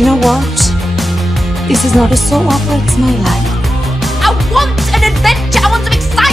You know what? This is not a soap opera, it's my life. I want an adventure! I want some excitement!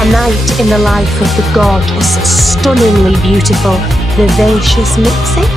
A Night in the Life of the gorgeous, stunningly beautiful, vivacious Mitzeee.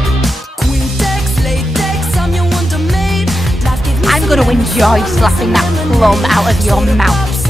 I'm going to enjoy slapping that plum out of your mouth.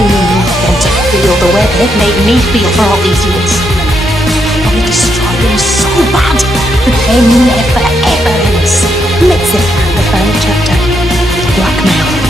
only you to feel the way they've made me feel for all these years. I want to destroy so bad the pain never ever ends. Mitzeee the final chapter. Blackmail.